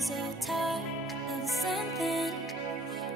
so tired of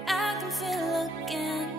I can feel again.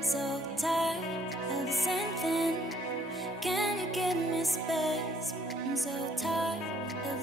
So tired of something. Can you give me space? I'm so tired of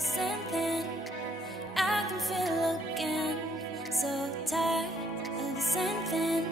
I can feel again. So tired of something.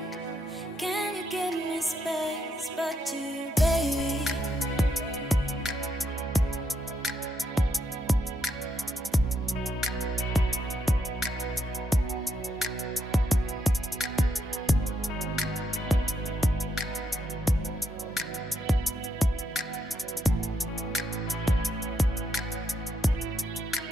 Can you give me space? But you.